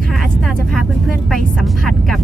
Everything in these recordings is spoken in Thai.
นะคะอาชิตาจะพาเพื่อนๆไปสัมผัสกับ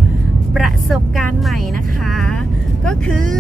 ประสบการณ์ใหม่นะคะ ก็คือ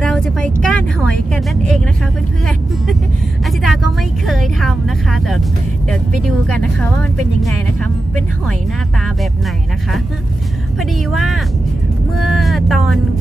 เราจะไปก้านหอยกันนั่นเองนะคะเพื่อนๆอาชิตาก็ไม่เคยทำนะคะเดี๋ยวเดี๋ยวไปดูกันนะคะว่ามันเป็นยังไงนะคะเป็นหอยหน้าตาแบบไหนนะคะ พอดีว่า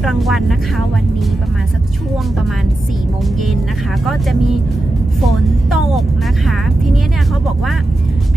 กลางวันนะคะวันนี้ประมาณสักช่วงประมาณ4ี่โมงเย็นนะคะ ก็จะมีฝนตกนะคะ ทีนี้เนี่ยเขาบอกว่า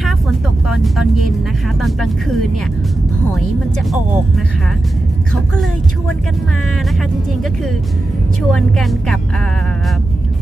ถ้าฝนตกตอนตอนเย็นนะคะ ตอนกลางคืนเนี่ยหอยมันจะออกนะคะเขาก็เลยชวนกันมานะคะ จริงๆก็คือชวนกันกับ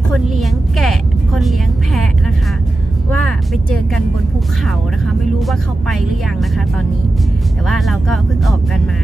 คนเลี้ยงแกะ คนเลี้ยงแพะนะคะ ว่าไปเจอกันบนภูเขานะคะ ไม่รู้ว่าเขาไปหรือยังนะคะ ตอนนี้ แต่ว่าเราก็เพิ่งออกกันมา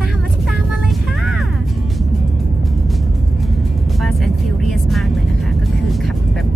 ตามมาที่ตามมาเลยค่ะ Fast and Furious มากเลยนะคะ ก็คือขับแบบ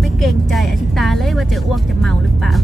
ไม่เกรงใจอาชิตาเลยว่าจะอ้วกจะเมาหรือเปล่า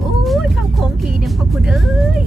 โอ้ยเข้าโค้งทีเนี่ยพ่อคุณเอ้ย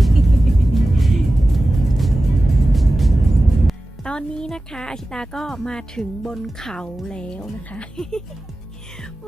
ตอนนี้นะคะอาชิตาก็มาถึงบนเขาแล้วนะคะ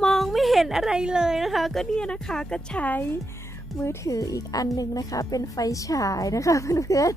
มองไม่เห็นอะไรเลยนะคะ ก็เนี่ยนะคะก็ใช้ มือถืออีกอันหนึงนะคะ เป็นไฟฉายนะคะเพื่อน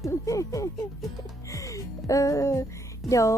ๆเออ เดี๋ยว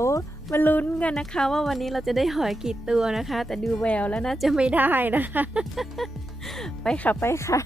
มาลุ้นกันนะคะ ว่าวันนี้เราจะได้หอยกี่ตัวนะคะ แต่ดูแววแล้วน่าจะไม่ได้นะคะ ไปค่ะไปค่ะ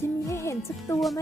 จะมีให้เห็นสักตัวไหม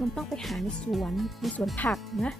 มันต้องไปหาในสวนในสวนผักนะ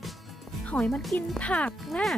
หอยมันกินผักนะ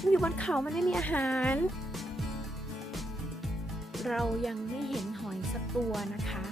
มันอยู่บนเขามันไม่มีอาหาร เรายังไม่เห็นหอยสักตัวนะคะ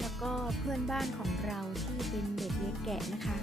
แล้วก็เพื่อนบ้านของเราที่เป็นเด็กเลี้ยงแกะนะคะ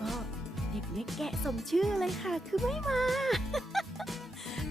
ก็เด็กเลี้ยงแกะสมชื่อเลยค่ะ คือไม่มา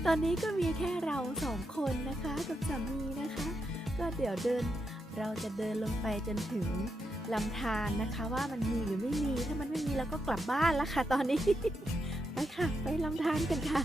ตอนนี้ก็มีแค่เราสองคนนะคะกับสามีนะคะ ก็เดี๋ยวเดินเราจะเดินลงไปจนถึง ลำธารนะคะว่ามันมีหรือไม่มี ถ้ามันไม่มีเราก็กลับบ้านแล้วค่ะ ตอนนี้ ไปค่ะ ไปลำธารกันค่ะ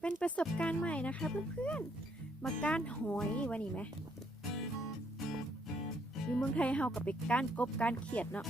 เป็นประสบการณ์ใหม่นะคะ เพื่อนๆ มาก้านหอยวันนี้ไหมมีเมืองไทยเฮากับไปก้านกบก้านเขียดเนาะ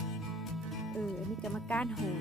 เอออันนี้ก็มาก้านหอย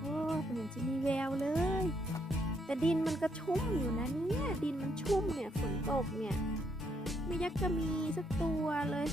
โอ้เห็นจะมีแววเลย แต่ดินมันก็ชุ่มอยู่นะเนี่ยดินมันชุ่มเนี่ยฝนตกเนี่ย ไม่ยักจะมีสักตัวเลย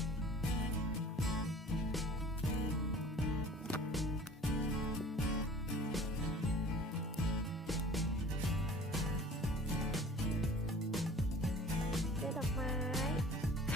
เจดอกไม้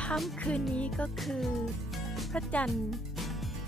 ค่ำคืนนี้ก็คือ พระจันทร์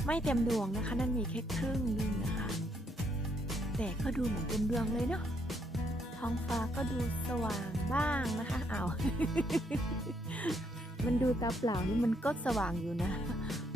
ไม่เต็มดวงนะคะ นั่นมีแค่ครึ่งนึงนะคะ แต่ก็ดูเหมือนเต็มดวงเลยเนาะ ท้องฟ้าก็ดูสว่างบ้างนะคะอ้าวมันดูตาเปล่านี่มันก็สว่างอยู่นะ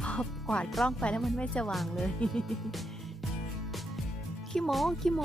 พอกวาดกล้องไปแล้วมันไม่สว่างเลยขี้โมขี้โม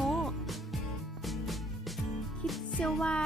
คิดเสียว่า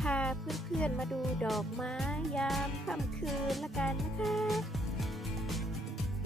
พาเพื่อนๆมาดูดอกไม้ยามค่ำคืนละกันนะคะ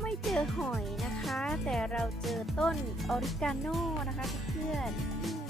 ไม่เจอหอยนะคะ แต่เราเจอต้นออริกาโนนะคะเพื่อนๆ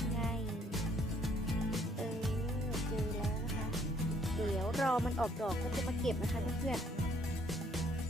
รอมันออกดอกก็จะมาเก็บนะคะเพื่อน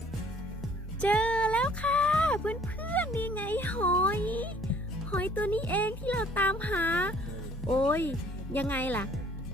ๆ เจอแล้วค่ะเพื่อนๆนี่ไงหอย หอยตัวนี้เองที่เราตามหา โอ้ยยังไงล่ะ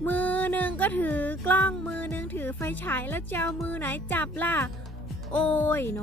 มือหนึ่งก็ถือกล้องมือหนึ่งถือไฟฉายแล้วจะเอามือไหนจับล่ะ โอ้ยโน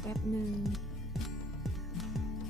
แป๊บหนึ่ง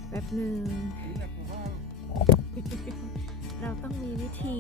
แป๊บหนึ่งเราต้องมีวิธี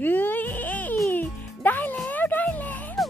เฮ้ยได้แล้วได้แล้ว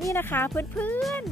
นี่นะคะเพื่อน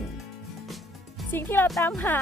ๆ สิ่งที่เราตามหา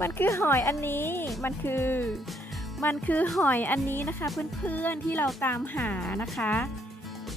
มันคือหอยอันนี้ มันคือ มันคือหอยอันนี้นะคะ เพื่อนๆที่เราตามหานะคะ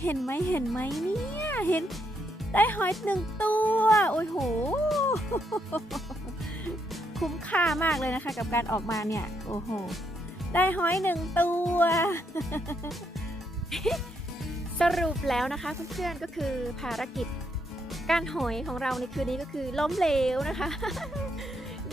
เห็นไหมเห็นไหมเนี่ย เห็นได้หอยหนึ่งตัว โอ้ยโห คุ้มค่ามากเลยนะคะ กับการออกมาเนี่ย โอ้โห ได้หอยหนึ่งตัว สรุปแล้วนะคะเพื่อนๆก็คือภารกิจการหอยของเราในคืนนี้ก็คือล้มเหลวนะคะ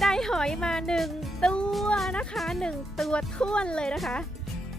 ได้หอยมาหนึ่งตัวนะคะหนึ่งตัวท้วนเลยนะคะ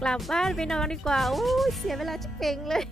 กลับบ้านไปนอนดีกว่าโอ้เสียเวลาจะเป่งเลย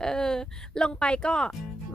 เออลงไปก็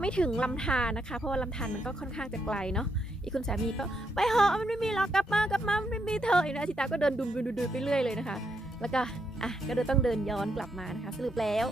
ไม่ถึงลำธารนะคะ เพราะว่าลำธารมันก็ค่อนข้างจะไกลเนาะ อีกคุณสามีก็ไปเหอะมันไม่มีหรอกกลับมากลับมามันไม่มีเธออีกนะชิตาก็เดินดุมดุมดุมไปเรื่อยเลยนะคะ แล้วก็อะก็เลยต้องเดินย้อนกลับมานะคะสรุปแล้ว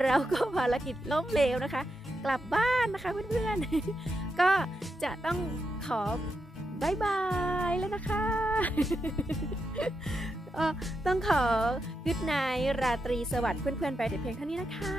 เราก็ภารกิจล้มเหลวนะคะ กลับบ้านนะคะเพื่อนๆ ก็จะต้องขอบายบายแล้วนะคะต้องขอกุดไนราตรีสวัสดิ์เพื่อนๆ ไปแต่เพียงเท่านี้นะคะ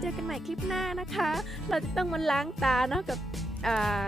เจอกันใหม่คลิปหน้านะคะ เราจะต้องมาล้างตาเนาะกับอ่า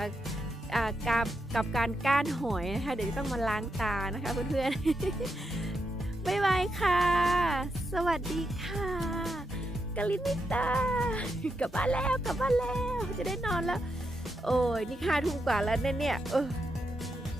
กับกับการก้านหอยนะคะ เดี๋ยวต้องมาล้างตานะคะเพื่อนๆบ๊ายบายค่ะ สวัสดีค่ะกาลินิตากลับบ้านแล้วกลับบ้านแล้ว จะได้นอนแล้ว โอ้ยนี่ค่าทุ่มกว่าแล้วเนี่ยเนี่ย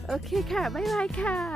โอเคค่ะ บ๊ายบายค่ะ